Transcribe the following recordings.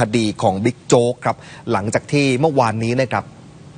คดีของบิ๊กโจ๊กครับหลังจากที่เมื่อวานนี้นะครับ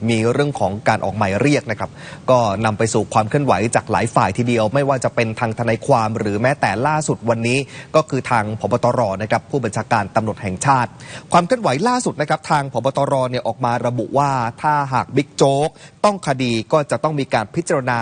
มีเรื่องของการออกหมายเรียกนะครับ ก็นำไปสู่ความเคลื่อนไหวจากหลายฝ่ายทีเดียว ไม่ว่าจะเป็นทางทนายความหรือแม้แต่ล่าสุดวันนี้ ก็คือทางพบตรนะครับผู้บัญชาการตำรวจแห่งชาติ ความเคลื่อนไหวล่าสุดนะครับทางพบตรเนี่ยออกมาระบุว่าถ้าหากบิ๊กโจ๊กต้องคดีก็จะต้องมีการพิจารณา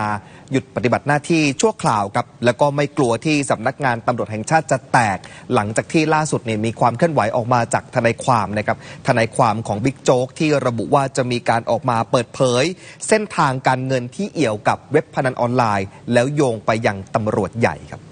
หยุดปฏิบัติหน้าที่ชั่วคราวครับแล้วก็ไม่กลัวที่สำนักงานตำรวจแห่งชาติจะแตก หลังจากที่ล่าสุดเนี่ยมีความเคลื่อนไหวออกมาจากทนายความนะครับทนายความของบิ๊กโจ๊กที่ระบุว่าจะมีการออกมามาเปิดเผย เส้นทางการเงินที่เอี่ยวกับเว็บพนันออนไลน์ แล้วโยงไปยังตำรวจใหญ่ครับ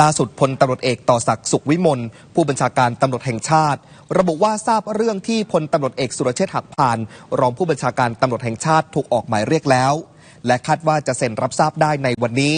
ล่าสุดพลตำรวจเอกต่อศักดิ์สุขวิมลผู้บัญชาการตำรวจแห่งชาติ ระบุว่าทราบเรื่องที่พลตำรวจเอกสุรเชษฐ์หักพานรองผู้บัญชาการตำรวจแห่งชาติถูกออกหมายเรียกแล้ว และคาดว่าจะเซ็นรับทราบได้ในวันนี้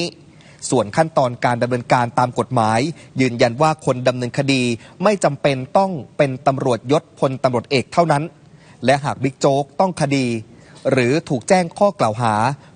ส่วนขั้นตอนการดำเนินการตามกฎหมาย ยืนยันว่าคนดำเนินคดีไม่จำเป็นต้องเป็นตำรวจยศพลตำรวจเอกเท่านั้น และหากบิ๊กโจ๊กต้องคดี หรือถูกแจ้งข้อกล่าวหา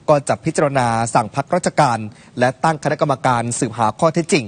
ก็จะพิจารณาสั่งพักราชการ และตั้งคณะกรรมการสืบหาข้อเท็จจริง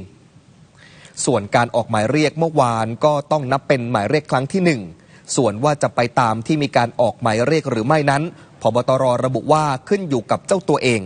ส่วนการออกหมายเรียกเมื่อวานก็ต้องนับเป็นหมายเรียกครั้งที่หนึ่งส่วนว่าจะไปตามที่มีการออกหมายเรียกหรือไม่นั้น พบตรระบุว่าขึ้นอยู่กับเจ้าตัวเอง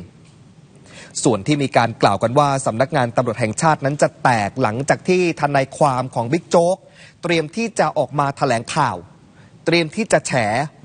ส่วนที่มีการกล่าวกันว่าสำนักงานตำรวจแห่งชาตินั้นจะแตกหลังจากที่ทนายความของบิ๊กโจ๊กเตรียมที่จะออกมาแถลงข่าว เตรียมที่จะแฉ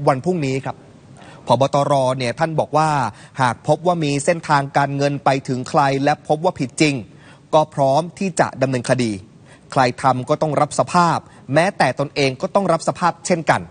วันพรุ่งนี้ครับพบตรเนี่ยท่านบอกว่าหากพบว่ามีเส้นทางการเงินไปถึงใครและพบว่าผิดจริง ก็พร้อมที่จะดำเนินคดี ใครทำก็ต้องรับสภาพ แม้แต่ตนเองก็ต้องรับสภาพเช่นกัน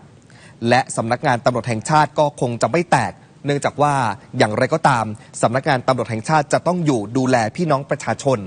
และสำนักงานตำรวจแห่งชาติก็คงจะไม่แตก เนื่องจากว่าอย่างไรก็ตามสำนักงานตำรวจแห่งชาติจะต้องอยู่ดูแลพี่น้องประชาชน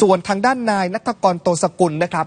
ส่วนทางด้านนายนัทกรโตสกุลนะครับ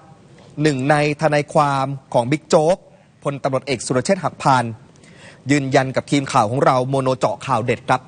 หนึ่งในทนายความของบิ๊กโจ๊กพลตำรวจเอกสุรเชษฐ์หักพาน ยืนยันกับทีมข่าวของเราโมโนเจาะข่าวเด็ดครับ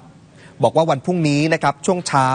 บอกว่าวันพรุ่งนี้นะครับช่วงเช้า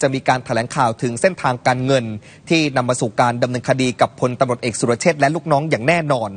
จะมีการถแถลงข่าวถึงเส้นทางการเงิน ที่นำมาสู่การดำเนินคดีกับพลตำรวจเอกสุรเชษฐ์และลูกน้องอย่างแน่นอน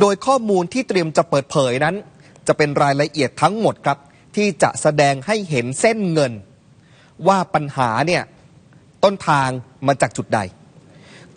โดยข้อมูลที่เตรียมจะเปิดเผยนั้น จะเป็นรายละเอียดทั้งหมดครับ ที่จะแสดงให้เห็นเส้นเงิน ว่าปัญหาเนี่ยต้นทางมาจากจุดใด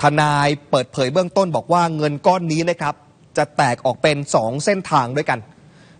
ทนายเปิดเผยเบื้องต้นบอกว่าเงินก้อนนี้นะครับ จะแตกออกเป็น 2 เส้นทางด้วยกัน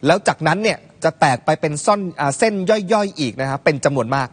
แล้วจากนั้นเนี่ยจะแตกไปเป็นซ่อนอเส้นย่อยๆ อีกนะครับเป็นจำนวนมาก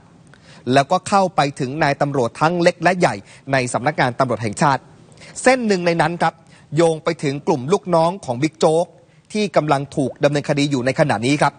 แล้วก็เข้าไปถึงนายตำรวจทั้งเล็กและใหญ่ในสำนักงานตำรวจแห่งชาติ เส้นหนึ่งในนั้นครับโยงไปถึงกลุ่มลูกน้องของบิ๊กโจ๊ก ที่กำลังถูกดำเนินคดีอยู่ในขณะนี้ครับ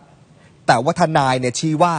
แต่ว่าทนายเนี่ยชี้ว่า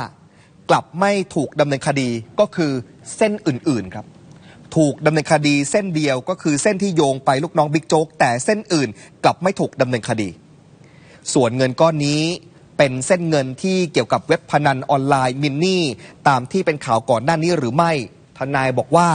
กลับไม่ถูกดำเนินคดีก็คือเส้นอื่นๆครับถูกดำเนินคดีเส้นเดียวก็คือเส้นที่โยงไปลูกน้องบิ๊กโจ๊กแต่เส้นอื่นกลับไม่ถูกดำเนินคดี ส่วนเงินก้อนนี้เป็นเส้นเงินที่เกี่ยวกับเว็บพนันออนไลน์มินนี่ตามที่เป็นข่าวก่อนหน้านี้หรือไม่ ทนายบอกว่า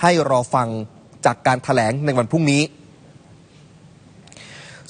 ให้รอฟังจากการถแถลงในวันพรุ่งนี้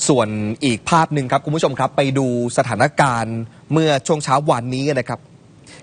ส่วนอีกภาพหนึ่งครับคุณผู้ชมครับ ไปดูสถานการณ์เมื่อช่วงเช้าวันนี้นะครับ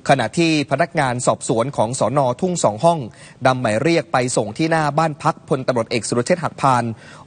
ขณะที่พนักงานสอบสวนของสอนอทุ่งสองห้องดำหมายเรียกไปส่งที่หน้าบ้านพักพลตำรวจเอกสุรเชษฐ์หักพาน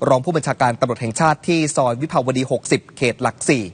รองผู้บัญชาการตำรวจแห่งชาติที่ซอยวิภาวดี 60 เขตหลักสี่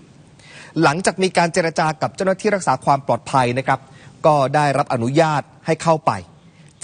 หลังจากมีการเจรจากับเจ้าหน้าที่รักษาความปลอดภัยนะครับ ก็ได้รับอนุญาตให้เข้าไป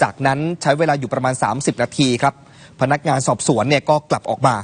จากนั้นใช้เวลาอยู่ประมาณ 30 นาทีครับ พนักงานสอบสวนเนี่ยก็กลับออกมา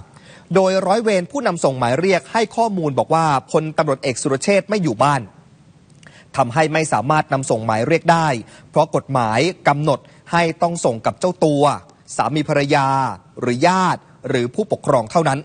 โดยร้อยเวรผู้นำส่งหมายเรียกให้ข้อมูลบอกว่าพลตำรวจเอกสุรเชษฐ์ไม่อยู่บ้านทำให้ไม่สามารถนำส่งหมายเรียกได้ เพราะกฎหมายกำหนดให้ต้องส่งกับเจ้าตัว สามีภรรยา หรือญาติ หรือผู้ปกครองเท่านั้น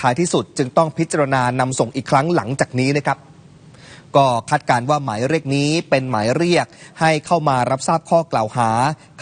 ท้ายที่สุดจึงต้องพิจารณานำส่งอีกครั้งหลังจากนี้นะครับ ก็คาดการณ์ว่าหมายเรียกนี้เป็นหมายเรียกให้เข้ามารับทราบข้อกล่าวหา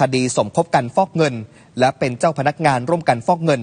คดีสมคบกันฟอกเงิน และเป็นเจ้าพนักงานร่วมกันฟอกเงิน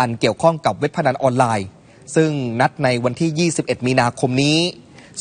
อันเกี่ยวข้องกับเว็บพนันออนไลน์ ซึ่งนัดในวันที่ 21 มีนาคมนี้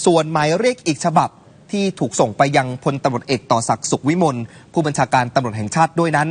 ส่วนหมายเรียกอีกฉบับที่ถูกส่งไปยังพลตำรวจเอกต่อศักดิ์สุขวิมลผู้บัญชาการตำรวจแห่งชาติด้วยนั้น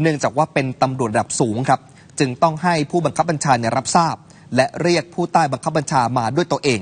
เนื่องจากว่าเป็นตำรวจระดับสูงครับ จึงต้องให้ผู้บังคับบัญชาเนี่ยรับทราบ และเรียกผู้ใต้บังคับบัญชามาด้วยตัวเอง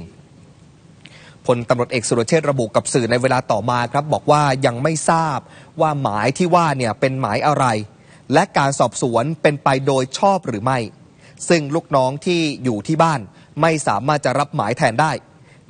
พลตำรวจเอกสุรเชษระบุกับสื่อในเวลาต่อมาครับ บอกว่ายังไม่ทราบว่าหมายที่ว่าเนี่ยเป็นหมายอะไร และการสอบสวนเป็นไปโดยชอบหรือไม่ ซึ่งลูกน้องที่อยู่ที่บ้านไม่สามารถจะรับหมายแทนได้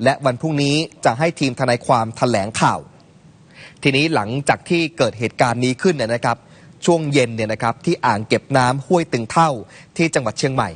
และวันพรุ่งนี้จะให้ทีมทนายความแถลงข่าว ทีนี้หลังจากที่เกิดเหตุการณ์นี้ขึ้นเนี่ยนะครับ ช่วงเย็นเนี่ยนะครับที่อ่างเก็บน้ำห้วยตึงเท่าที่จังหวัดเชียงใหม่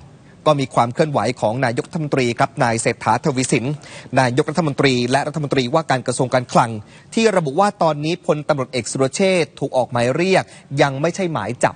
ก็มีความเคลื่อนไหวของนายกรัฐมนตรีครับนายเศรษฐาทวีสิน นายกรัฐมนตรี และรัฐมนตรีว่าการกระทรวงการคลัง ที่ระบุว่าตอนนี้พลตำรวจเอกสุรเชษฐ์ถูกออกหมายเรียก ยังไม่ใช่หมายจับ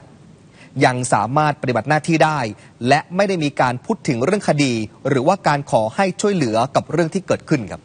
ยังสามารถปฏิบัติหน้าที่ได้ และไม่ได้มีการพูดถึงเรื่องคดี หรือว่าการขอให้ช่วยเหลือกับเรื่องที่เกิดขึ้นครับ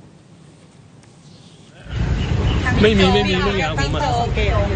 ไม่มีไม่มีไม่มีเอาผมอะ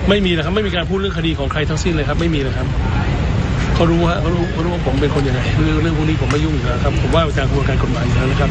ไม่มีนะครับ ไม่มีการพูดเรื่องคดีของใครทั้งสิ้นเลยครับ ไม่มีเลยครับเขารู้ฮะเขารู้เขารู้ว่าผมเป็นคนยังไงเรื่องเรื่องพวกนี้ผมไม่ยุ่งอยู่แล้วครับผมว่าไปตามกระบวนการกฎหมายอยู่แล้วนะครับ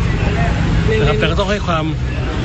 นะครับ แต่ก็ต้องให้ความ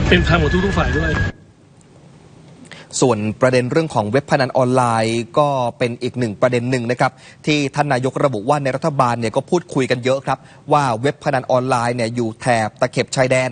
เป็นธรรมกับทุกๆฝ่ายด้วย ส่วนประเด็นเรื่องของเว็บพนันออนไลน์ก็เป็นอีกหนึ่งประเด็นหนึ่งนะครับที่ท่านนายกระบุว่าในรัฐบาลเนี่ยก็พูดคุยกันเยอะครับ ว่าเว็บพนันออนไลน์เนี่ยอยู่แถบตะเข็บชายแดน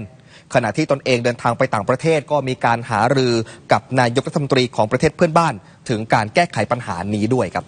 ขณะที่ตนเองเดินทางไปต่างประเทศก็มีการหารือกับนายกรัฐมนตรีของประเทศเพื่อนบ้าน ถึงการแก้ไขปัญหานี้ด้วยครับ